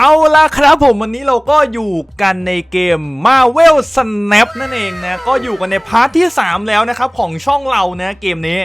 เอาละครับผมวันนี้เราก็อยู่กันในเกม Marvel Snap นั่นเองนะ ก็อยู่กันในพาร์ทที่ 3 แล้วนะครับ ของช่องเรานะเกมนี้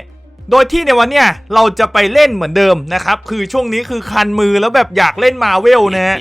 โดยที่ในวันเนี้ยเราจะไปเล่นเหมือนเดิมนะครับ คือช่วงนี้คือคันมือแล้วแบบอยากเล่น Marvel นะฮะ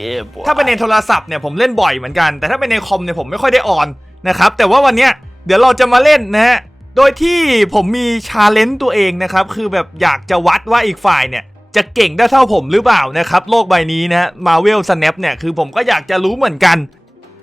ถ้าเป็นในโทรศัพท์เนี่ยผมเล่นบ่อยเหมือนกัน แต่ถ้าเป็นในคอมเนี่ยผมไม่ค่อยได้ออนนะครับแต่ว่าวันเนี้ยเดี๋ยวเราจะมาเล่นนะฮะโดยที่ผมมีชาเลนจ์ตัวเองนะครับคือแบบอยากจะวัดว่าอีกฝ่ายเนี่ย จะเก่งได้เท่าผมหรือเปล่านะครับโลกใบนี้นะมาเวลสแนปเนี่ยคือผมก็อยากจะรู้เหมือนกัน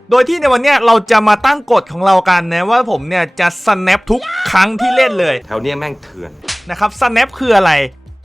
โดยที่ในวันเนี้ยเราจะมาตั้งกฎของเรากันนะว่าผมเนี่ยจะสแนปทุกครั้งที่เล่นเลยแถวเนี้ยแม่งเถื่อนนะครับ snap คืออะไร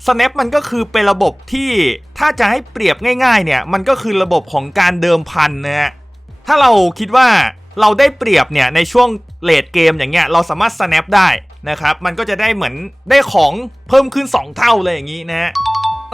snap มันก็คือเป็นระบบที่ถ้าจะให้เปรียบง่ายๆเนี่ยมันก็คือระบบของการเดิมพันนะฮะถ้าเราคิดว่าเราได้เปรียบเนี่ยในช่วงเลดเกมอย่างเงี้ยเราสามารถ snap ได้นะครับมันก็จะได้เหมือนได้ของเพิ่มขึ้น 2 เท่าเลยอย่างนี้นะฮะ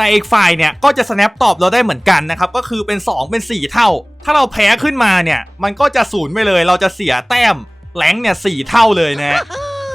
แต่อีกฝ่ายเนี่ยก็จะ snap ตอบเราได้เหมือนกันนะครับก็คือเป็น 2 เป็น 4 เท่า ถ้าเราแพ้ขึ้นมาเนี่ยมันก็จะศูนย์ไปเลยเราจะเสียแต้มแรงค์เนี่ยสเท่าเลยนะฮะ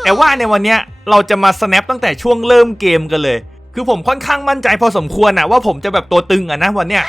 แต่ว่าในวันเนี้ยเราจะมา snap ตั้งแต่ช่วงเริ่มเกมกันเลย คือผมค่อนข้างมั่นใจพอสมควรนะว่าผมจะแบบตัวตึงอะนะวันเนี้ย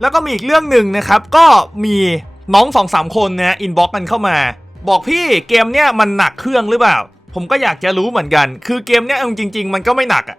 แล้วก็มีอีกเรื่องหนึ่งนะครับก็มีน้องสองสามคนนะอินบ็อกกันเข้ามา บอกพี่เกมเนี้ยมันหนักเครื่องหรือเปล่า ผมก็อยากจะรู้เหมือนกัน คือเกมเนี้ยเอาจริง ๆ มันก็ไม่หนักอะ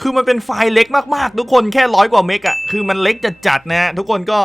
คือมันเป็นไฟล์เล็กมากๆ ทุกคนแค่ร้อยกว่าเมกอะคือมันเล็กจัดๆนะทุกคนก็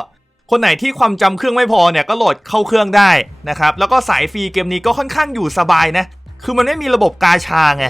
คนไหนที่ความจำเครื่องไม่พอเนี่ยก็โหลดเข้าเครื่องได้นะครับ แล้วก็สายฟรีเกมนี้ก็ค่อนข้างอยู่สบายนะ คือมันไม่มีระบบกาชาไง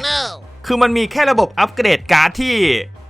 คือมันมีแค่ระบบอัปเกรดการ์ดที่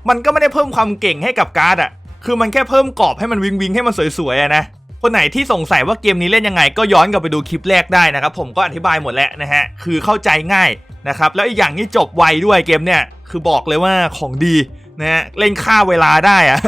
มันก็ไม่ได้เพิ่มความเก่งให้กับการ์ดอะคือมันแค่เพิ่มกรอบให้มันวิงวิงให้มันสวยๆอะนะ คนไหนที่สงสัยว่าเกมนี้เล่นยังไง ก็ย้อนกลับไปดูคลิปแรกได้นะครับผมก็อธิบายหมดแล้วนะฮะคือเข้าใจง่ายนะครับแล้วอีกอย่างนี้จบไวด้วยเกมเนี่ยคือบอกเลยว่าของดีนะฮะเล่นค่าเวลาได้อะ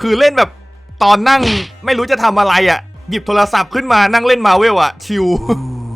คือเล่นแบบตอนนั่งไม่รู้จะทำอะไรอะหยิบโทรศัพท์ขึ้นมานั่งเล่นมาเวลอะชิล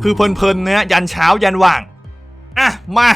คือเพลินๆเนะยันเช้ายันว่างอะมา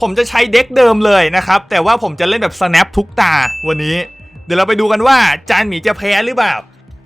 ผมจะใช้เด็กเดิมเลยนะครับ แต่ว่าผมจะเล่นแบบ snap ทุกตาวันนี้ เดี๋ยวเราไปดูกันว่าจานหมีจะแพ้หรือเปล่า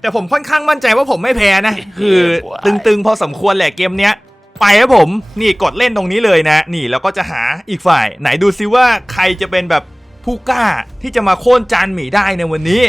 แต่ผมค่อนข้างมั่นใจว่าผมไม่แพ้นะ คือตึงๆพอสมควรแหละเกมเนี้ย ไปครับผม นี่กดเล่นตรงนี้เลยนะ นี่แล้วก็จะหาอีกฝ่าย ไหนดูซิว่าใครจะเป็นแบบผู้กล้าที่จะมาโค่นจานหมีได้ในวันนี้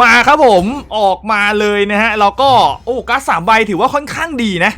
มาครับผมออกมาเลยนะฮะแล้วก็โอ้การ์ดสามใบถือว่าค่อนข้างดีนะ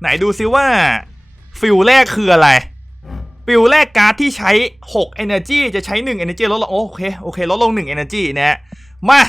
ไหนดูซิว่าฟิลแรกคืออะไรฟิลแรกการ์ดที่ใช้ 6 Energy จะใช้ 1 Energy ลดลงโอเคโอเคลดลง 1 Energy นะฮะมา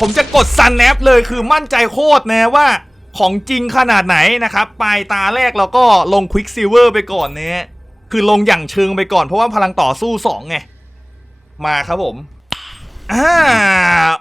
ผมจะกด Sun Nap เลยคือมั่นใจโคตรนะว่าของจริงขนาดไหนนะครับปลายตาแรกเราก็ลง Quicksilver ไปก่อนเนะฮะคือลงอย่างเชิงไปก่อนเพราะว่าพลังต่อสู้2ไง มาครับผมอ่า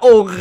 โอเค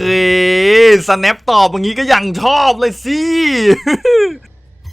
Snap ตอบอย่างนี้ก็ยังชอบเลยสิ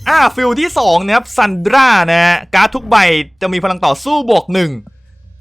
อ่าฟิลที่2นะครับซันดรานะการ์ดทุกใบจะมีพลังต่อสู้บวกหนึ่ง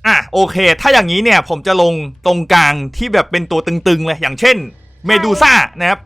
อะโอเค ถ้าอย่างนี้เนี่ยผมจะลงตรงกลางที่แบบเป็นตัวตึงๆเลยอย่างเช่น เมดูซ่านะครับ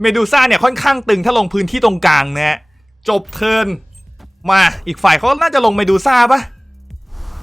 เมดูซ่าเนี่ยค่อนข้างตึงถ้าลงพื้นที่ตรงกลางนะฮะจบเทิร์นมาอีกฝ่ายเขาน่าจะลงเมดูซ่าปะ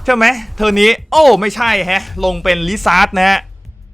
ใช่ไหมเทิร์นนี้โอ้ไม่ใช่แฮะ ลงเป็นลิซาร์ดนะฮะ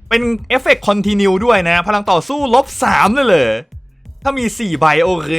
เป็นเอฟเฟกต์คอนติเนียด้วยนะ พลังต่อสู้ลบ3เลยเหรอถ้ามี4ใบโอเค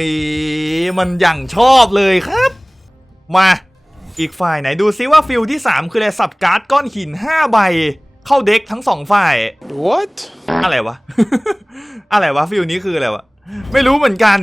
มันอย่างชอบเลยครับ มาอีกฝ่ายไหนดูซิว่าฟิลที่ 3 คืออะไรสับการ์ดก้อนหิน 5 ใบ เข้าเด็กทั้ง2ฝ่าย What? อะไรวะ อะไรวะฟิลนี้คืออะไรวะ ไม่รู้เหมือนกัน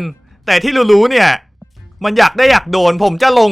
แต่ที่รู้ๆเนี่ย มันอยากได้อยากโดน ผมจะลง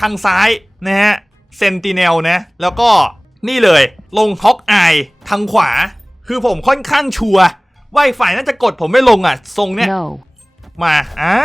ทางซ้ายนะฮะเซนติเนลนะ แล้วก็นี่เลยลงฮอกอายทางขวา คือผมค่อนข้างชัวร์ว่าอีกฝ่ายน่าจะกดผมไม่ลงอะ ทรงเนี้ย No. มาอ่า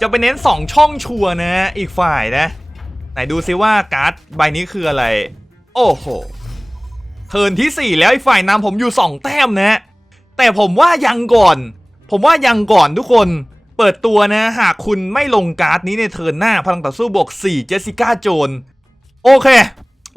จะไปเน้น 2 ช่องชัวร์นะ อีกฝ่ายนะ ไหนดูซิว่าการ์ดใบนี้คืออะไร โอ้โหเทิร์นที่ 4 แล้วอีกฝ่ายนำผมอยู่ 2 แต้มนะแต่ผมว่ายังก่อน ผมว่ายังก่อนทุกคนเปิดตัวนะ หากคุณไม่ลงการ์ดนี้ในเทิร์นหน้าพลังต่อสู้บวก 4 เจสสิก้าโจน โอเค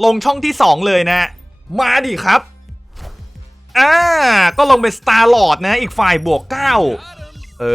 ลงช่องที่ 2 เลยนะ มาดิครับ อ่า ก็ลงเป็นสตาร์ลอดนะ อีกฝ่ายบวก 9 เอ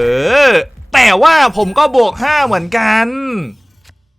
อ แต่ว่าผมก็บวก 5 เหมือนกัน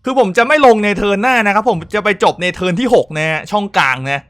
คือผมจะไม่ลงในเทิร์นหน้านะครับ ผมจะไปจบในเทิร์นที่ 6 นะ ช่องกลางนะ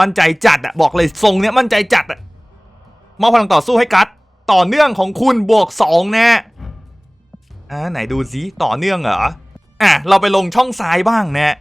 มั่นใจจัดอะบอกเลยทรงเนี้ยมั่นใจจัดอะมอบพลังต่อสู้ให้กัดต่อเนื่องของคุณบวก2นะอ่าไหนดูสิต่อเนื่องเหรออะเราไปลงช่องซ้ายบ้างนะ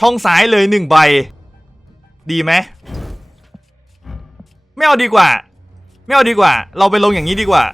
ช่องซ้ายเลยหนึ่งใบ ดีไหมไม่เอาดีกว่า ไม่เอาดีกว่า เราไปลงอย่างนี้ดีกว่า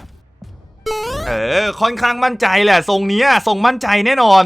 เออค่อนข้างมั่นใจแหละทรงเนี้ยทรงมั่นใจแน่นอน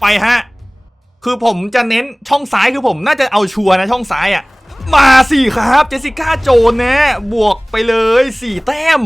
ไปฮะ คือผมจะเน้นช่องซ้ายคือผมน่าจะเอาชัวร์นะช่องซ้ายอะ่ะ มาสิครับเจสสิก้าโจนนะ บวกไปเลยสี่แต้ม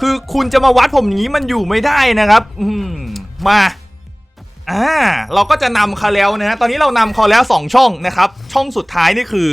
คือคุณจะมาวัดผมอย่างนี้มันอยู่ไม่ได้นะครับ อืมมาอ่าเราก็จะนำคาแล้วนะฮะตอนนี้เรานำคาแล้ว 2 ช่องนะครับ ช่องสุดท้ายนี่คือ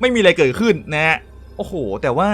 ไม่มีอะไรเกิดขึ้นนะฮะโอ้โห แต่ว่า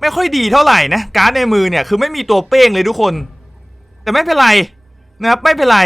ไม่ค่อยดีเท่าไหร่นะการ์ดในมือเนี่ยคือไม่มีตัวเป้งเลยทุกคน แต่ไม่เป็นไรนะครับไม่เป็นไร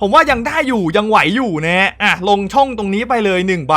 ผมว่ายังได้อยู่ยังไหวอยู่นะฮะอะลงช่องตรงนี้ไปเลยหนึ่งใบ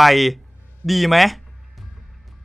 ดีไหม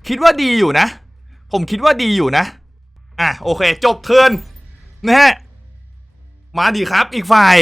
คิดว่าดีอยู่นะ ผมคิดว่าดีอยู่นะ อะโอเค จบเทิร์นนะฮะมาดีครับอีกฝ่าย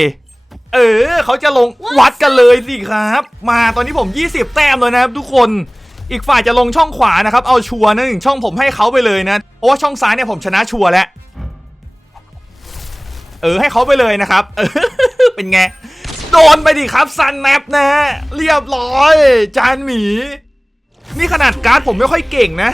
เออเขาจะลงวัดกันเลยสิครับ มาตอนนี้ผม 20 แต้มเลยนะครับ ทุกคนอีกฝ่ายจะลงช่องขวานะครับ เอาชัวร์นะหนึ่งช่องผมให้เขาไปเลยนะเพราะว่าช่องซ้ายเนี่ยผมชนะชัวร์แล้ว เออให้เขาไปเลยนะครับ เออเป็นไง โดนไปดิครับซันแนปนะฮะเรียบร้อย จานหมี นี่ขนาดการ์ดผมไม่ค่อยเก่งนะ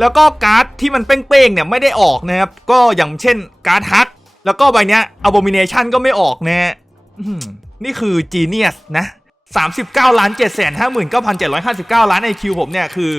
แล้วก็การ์ดที่มันเป้งๆเนี่ยไม่ได้ออกนะครับ ก็อย่างเช่นการ์ดฮัก แล้วก็ใบเนี้ย abomination ก็ไม่ออกนะฮะอื้อหือนี่คือ genius นะ39ล้าน7 5 9 7 5 9 ล้าน IQ ผมเนี่ยคือ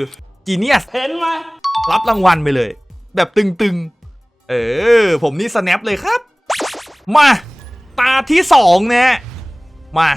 genius เห็นไหมรับรางวัลไปเลย แบบตึงๆ เออ ผมนี่ snap เลยครับ มา ตาที่สองนะมา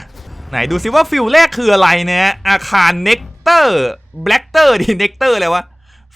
ไหนดูซิว่าฟิลแรกคืออะไรนะอาคารเน็กเตอร์แบล็กเตอร์ดิเน็กเตอร์อะไรวะ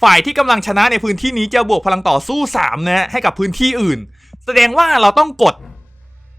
ฝ่ายที่กำลังชนะในพื้นที่นี้จะบวกพลังต่อสู้3นะให้กับพื้นที่อื่น แสดงว่าเราต้องกด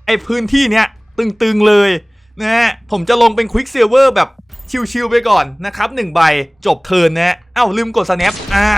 ไอ้พื้นที่เนี้ยตึงๆเลยนะฮะผมจะลงเป็นควิกซิลเวอร์แบบชิวๆไปก่อนนะครับหนึ่งใบจบเทิร์นนะเอ้าลืมกดสแนปอ่า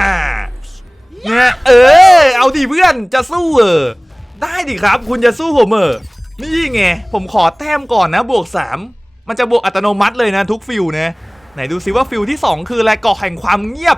เนี่ยเออ เอาดิเพื่อนจะสู้เออ ได้ดิครับ คุณจะสู้ผมเออนี่ไง ผมขอแต้มก่อนนะ บวก 3 มันจะบวกอัตโนมัติเลยนะทุกฟิลนะ ไหนดูซิว่าฟิลที่ 2 คืออะไรก่อแห่งความเงียบ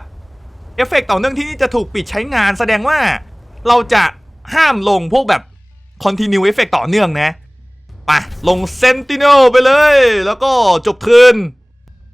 เอฟเฟกต์ต่อเนื่องที่นี่จะถูกปิดใช้งานแสดงว่า เราจะห้ามลงพวกแบบ continue effect ต่อเนื่องนะไปลงเซนติเนลไปเลย แล้วก็จบคืน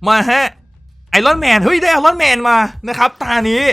มาฮะไอรอนแมนเฮ้ย ได้ไอรอนแมนมานะครับ ตานี้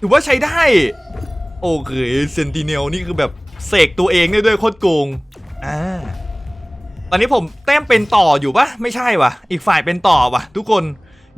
ถือว่าใช้ได้ โอเคเซนติเนลนี่คือแบบ เสกตัวเองได้ด้วยโคตรโกงอ่าตอนนี้ผมแต้มเป็นต่ออยู่ปะไม่ใช่วะอีกฝ่ายเป็นต่อวะทุกคน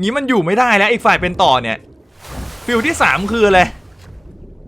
งี้มันอยู่ไม่ได้แล้วอีกฝ่ายเป็นต่อเนี่ยฟิลที่ 3 คืออะไร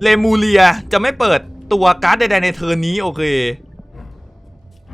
เลมูเลียจะไม่เปิดตัวการ์ดใดๆในเทิร์นนี้โอเค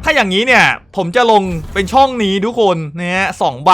ถ้าอย่างนี้เนี่ย ผมจะลงเป็นช่องนี้ทุกคนนะฮะสองใบ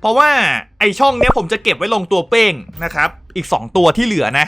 เพราะว่าไอช่องเนี้ยผมจะเก็บไว้ลงตัวเป้งนะครับ อีก 2 ตัวที่เหลือนะ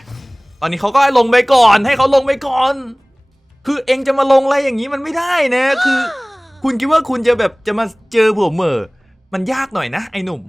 ตอนนี้เขาก็ให้ลงไปก่อนให้เขาลงไปก่อน คือเองจะมาลงอะไรอย่างนี้มันไม่ได้นะ คือ คุณคิดว่าคุณจะแบบจะมาเจอผมเหมอมันยากหน่อยนะ ไอ้หนุ่ม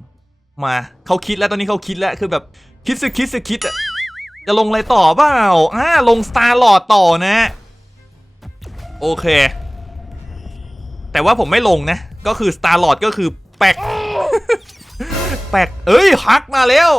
มาเขาคิดแล้วตอนนี้เขาคิดแล้วคือแบบคิดสึคิดสึคิดอะจะลงอะไรต่อเปล่าอ่าลงสตาร์หลอดต่อนะ โอเค แต่ว่าผมไม่ลงนะ ก็คือ Star Lord ก็คือแปลกแปลกเอ้ยฮักมาแล้ว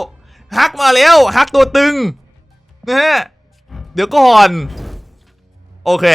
ฮักมาแล้วฮักตัวตึงนะฮะเดี๋ยวก่อน โอเค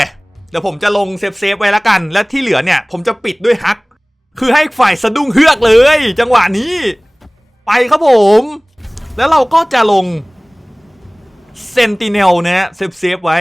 เดี๋ยวผมจะลงเซฟเซฟไว้ละกัน และที่เหลือเนี่ยผมจะปิดด้วยฮัก คือให้ฝ่ายสะดุ้งเฮือกเลย จังหวะนี้ ไปครับผม แล้วเราก็จะลงเซนติเนลนะเซฟเซฟไว้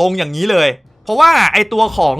ลงอย่างนี้เลย เพราะว่าไอตัวของ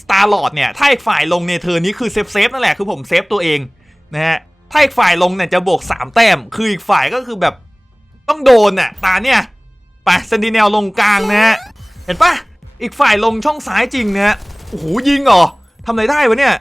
Star Lord เนี่ยถ้าอีกฝ่ายลงในเทอร์นนี้คือเซฟเซฟนั่นแหละคือผมเซฟตัวเองนะฮะถ้าอีกฝ่ายลงเนี่ยจะบวก 3 แต้ม คืออีกฝ่ายก็คือแบบต้องโดนน่ะตาเนี่ย ไปเซนติเนลลงกลางนะฮะเห็นปะ อีกฝ่ายลงช่องซ้ายจริงนะฮะโอ้โหยิงเหรอทำอะไรได้วะเนี่ย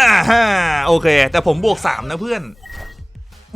อ่าฮะโอเค แต่ผมบวก 3 นะเพื่อน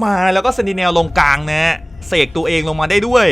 มาแล้วก็เซนติเนลลงกลางนะ เสกตัวเองลงมาได้ด้วย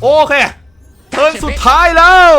โอเคเทิร์นสุดท้ายแล้ว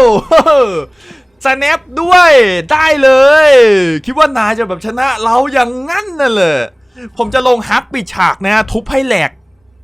สแนปด้วยได้เลย คิดว่านายจะแบบชนะเราอย่างงั้นน่ะเลยผมจะลงฮักปิดฉากนะ ทุบให้แหลก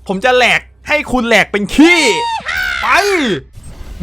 ผมจะแหลกให้คุณแหลกเป็นขี้ ไป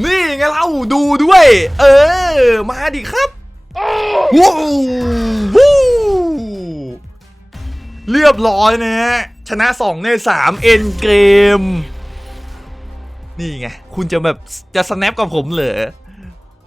นี่ไงเราดูด้วย เออ มาดิครับว้าวเรียบร้อยนะฮะชนะ 2 ใน 3 เอ็นเกม นี่ไง คุณจะแบบจะสแนปกับผมเหรอ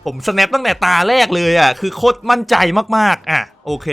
ผมสแนปตั้งแต่ตาแรกเลยอะ คือโคตรมั่นใจมากๆ อะ โอเค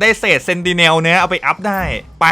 ได้เศษเซนติเนลเนี้ยเอาไปอัพได้ ไป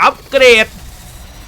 อัพเกรด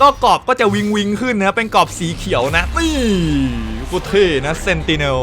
ก็กรอบก็จะวิงวิงขึ้นนะ เป็นกรอบสีเขียวนะนี่ โคตรเท่นะเซนติเนล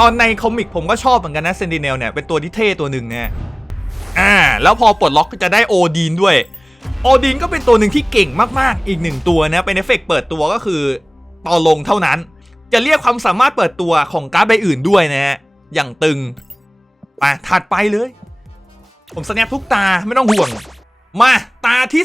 ตอนในคอมิกผมก็ชอบเหมือนกันนะเซนติเนลเนี่ยเป็นตัวที่เท่ตัวหนึ่งนะอ่าแล้วพอปลดล็อกก็จะได้โอดีนด้วยโอดีนก็เป็นตัวหนึ่งที่เก่งมากๆ อีกหนึ่งตัวนะเป็นเอฟเฟกต์เปิดตัวก็คือต่อลงเท่านั้น จะเรียกความสามารถเปิดตัวของการ์ดใบอื่นด้วยนะฮะอย่างตึงไปถัดไปเลย ผมสแนปทุกตาไม่ต้องห่วง มาตาที่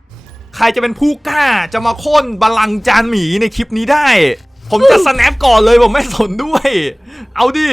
3 ใครจะเป็นผู้กล้าจะมาค่นบาลังจานหมีในคลิปนี้ได้ ผมจะสแนปก่อนเลยผมไม่สนด้วย เอาดิ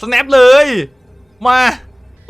สแนปเลย มา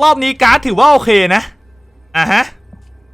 รอบนี้การ์ดถือว่าโอเคนะอะฮะ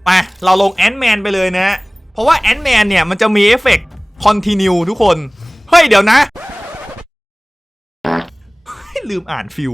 ไปเราลงแอนด์แมนไปเลยนะเพราะว่าแอนด์แมนเนี่ยมันจะมีเอฟเฟกต์คอนติเนียทุกคน เฮ้ย เดี๋ยวนะ ลืมอ่านฟิว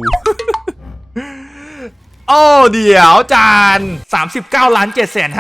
โอ้เดี๋ยวจาน 39ล้าน7 5 9 7 5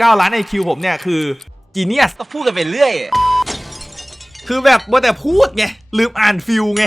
9 ล้านไอคิวผมเนี่ย คือจีเนียสก็พูดกันไปเรื่อย คือแบบว่าแต่พูดไง ลืมอ่านฟิลไง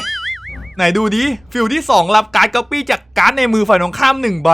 ไหนดูดิ ฟิลที่ 2 รับการ์ดก๊อปปี้จากการ์ดในมือฝ่ายตรงข้ามหนึ่งใบ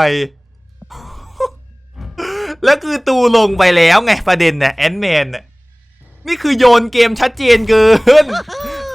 แล้วคือตูลงไปแล้วไงประเด็นน่ะแอนแมนน่ะนี่คือโยนเกมชัดเจนเกิน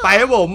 ไปครับผม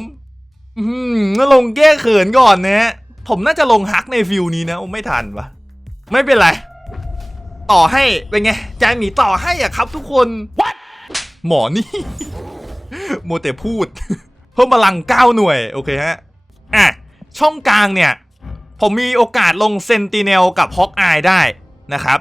อืมลงแก้เขินก่อนนะฮะผมน่าจะลงฮักในฟิลนี้นะไม่ทันวะไม่เป็นไรต่อให้เป็นไงจายหมีต่อให้อะครับทุกคน What? หมอนี่ โมวแต่พูด เพิ่มพลัง 9 หน่วย โอเคฮะ อะ ช่องกลางเนี่ย ผมมีโอกาสลงเซนติเนลกับฮอกอายได้นะครับ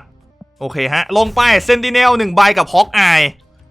โอเคฮะ ลงไปเซนติเนลหนึ่งใบกับฮอกอาย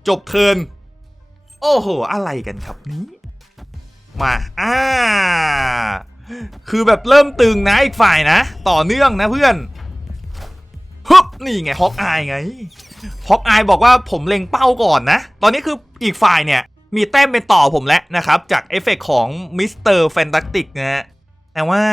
จบเทิน โอ้โห อะไรกันครับนี้ มาอ่าคือแบบเริ่มตึงนะอีกฝ่ายนะ ต่อเนื่องนะเพื่อนฮึบนี่ไงฮอกอายไงฮอกอายบอกว่าผมเล็งเป้าก่อนนะ ตอนนี้คืออีกฝ่ายเนี่ย มีแต้มเป็นต่อผมแล้วนะครับ จากเอฟเฟกต์ของมิสเตอร์แฟนตาติกนะฮะแต่ว่า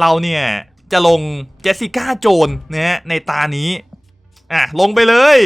เราเนี่ยจะลงเจสสิก้าโจนนะฮะในตานี้อะลงไปเลย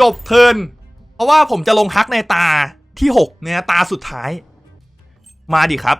จบเทิร์นเพราะว่าผมจะลงฮักในตาที่6เนี่ยตาสุดท้าย มาดิครับ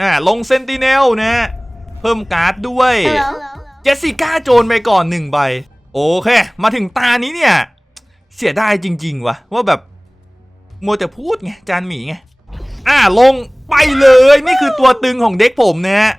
อ่าลงเซนติเนลนะฮะเพิ่มการ์ดด้วยเจสสิก้าโจนไปก่อนหนึ่งใบ โอเค มาถึงตานี้เนี่ย เสียดายจริง ๆวะว่าแบบ มัวแต่พูดไงจานหมีไงอ่าลงไปเลยนี่คือตัวตึงของเด็กผมนะฮะ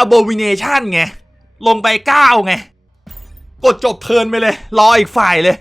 abomination ไงลงไป9ไงกดจบเทินไปเลย รออีกฝ่ายเลย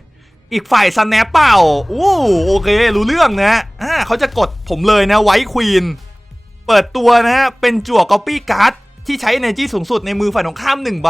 อีกฝ่ายสแนปเปล่าอู้โอเค รู้เรื่องนะอ่าเขาจะกดผมเลยนะไวท์ควีนเปิดตัวนะฮะเป็นจั่วก๊อปปี้การ์ดที่ใช้ energy สูงสุดในมือฝ่ายตรงข้ามหนึ่งใบ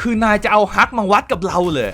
คือนายจะเอาฮักมาวัดกับเราเลย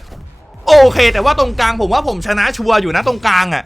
โอเค แต่ว่าตรงกลางผมว่าผมชนะชัวร์อยู่นะตรงกลางอะ่ะ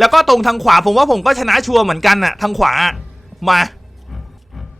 แล้วก็ตรงทางขวาผมว่าผมก็ชนะชัวร์เหมือนกันอะ่ะ ทางขวามา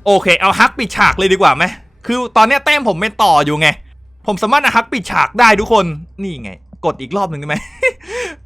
โอเค เอาฮักปิดฉากเลยดีกว่าไหมคือตอนเนี้ยแต้มผมเป็นต่ออยู่ไง ผมสามารถเอาฮักปิดฉากได้ทุกคนนี่ไง กดอีกรอบหนึ่งได้ไหม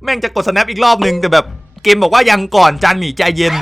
แม่งจะกดสแนปอีกรอบหนึ่งแต่แบบเกมบอกว่ายังก่อนจานหมีใจเย็น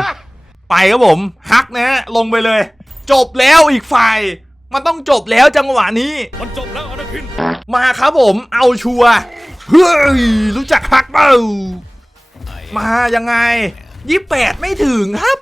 ไปครับผมฮักนะฮะลงไปเลย จบแล้วอีกฝ่าย มันต้องจบแล้วจังหวะนี้ มันจบแล้วอนาคิน มาครับผม เอาชัวร์เฮ้ย รู้จักฮักเปล่ามายังไงยี่แปดไม่ถึงครับ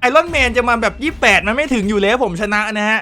ไอรอนแมนจะมาแบบยี่แปดมันไม่ถึงอยู่แล้วผมชนะนะฮะ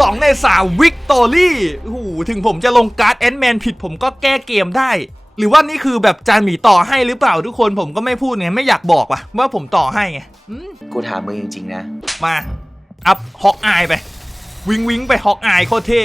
สองในสามวิกตอรี่โอ้โหถึงผมจะลงการ์ดแอนแมนผิดผมก็แก้เกมได้ หรือว่านี่คือแบบจานหมีต่อให้หรือเปล่าทุกคนผมก็ไม่พูดไงไม่อยากบอกว่ะว่าผมต่อให้ไงอืมกูถามมึงจริงๆนะ มา อัพฮอกอายไป วิงวิงไปฮอกอายโคตรเท่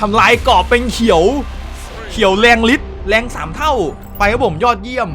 ทำลายกรอบเป็นเขียว เขียวแรงลิตรแรงสามเท่า ไปครับผมยอดเยี่ยม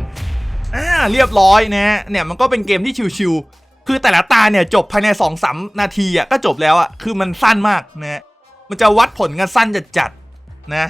อ่าเรียบร้อยนะฮะเนี่ยมันก็เป็นเกมที่ชิวๆคือแต่ละตาเนี่ยจบภายใน2อสานาทีอะก็จบแล้วอะคือมันสั้นมากนะมันจะวัดผลกันสั้นจัดๆนะ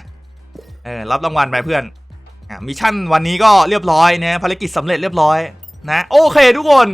เออรับรางวัลไปเพื่อนอ่ามิชชั่นวันนี้ก็เรียบร้อยนะภารกิจสำเร็จเรียบร้อยนะโอเคทุกคน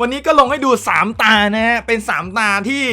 วันนี้ก็ลงให้ดู 3 ตานะฮะเป็น 3 ตาที่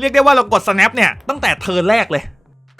เรียกได้ว่าเรากด snap เนี่ยตั้งแต่เทิร์นแรกเลย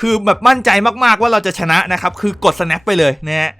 คือแบบมั่นใจมากๆว่าเราจะชนะนะครับ คือกด snap ไปเลยนะฮะ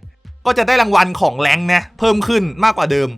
ก็จะได้รางวัลของแรงนะเพิ่มขึ้นมากกว่าเดิม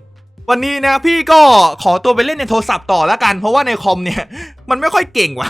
วันนี้นะพี่ก็ขอตัวไปเล่นในโทรศัพท์ต่อแล้วกัน เพราะว่าในคอมเนี่ยมันไม่ค่อยเก่งว่ะ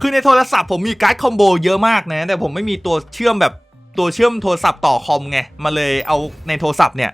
คือในโทรศัพท์ผมมีการ์ดคอมโบเยอะมากนะ แต่ผมไม่มีตัวเชื่อมแบบตัวเชื่อมโทรศัพท์ต่อคอมไงมาเลยเอาในโทรศัพท์เนี่ย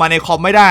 มาในคอมไม่ได้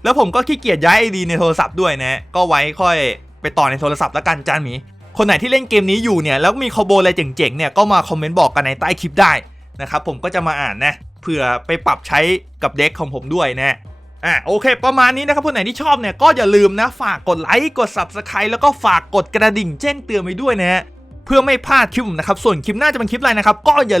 แล้วผมก็ขี้เกียจย้ายไอดีในโทรศัพท์ด้วยนะ ก็ไว้ค่อย ไปต่อในโทรศัพท์แล้วกันจานหมีคนไหนที่เล่นเกมนี้อยู่เนี่ยแล้วมีคอมโบอะไรเจ๋งๆเนี่ยก็มาคอมเมนต์บอกกันในใต้คลิปได้นะครับผมก็จะมาอ่านนะเผื่อไปปรับใช้กับเด็กของผมด้วยนะอะโอเค ประมาณนี้นะครับคนไหนที่ชอบเนี่ยก็อย่าลืมนะฝากกดไลค์กด Subscribe แล้วก็ฝากกดกระดิ่งแจ้งเตือนไว้ด้วยนะฮะเพื่อไม่พลาดคลิปผมนะครับส่วนคลิปหน้าจะเป็นคลิปอะไรนะครับก็อย่า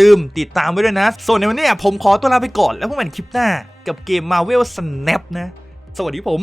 ลืมติดตามไว้ด้วยนะ ส่วนในวันนี้ผมขอตัวลาไปก่อนแล้วพบกันคลิปหน้า กับเกม Marvel Snap นะ สวัสดีผม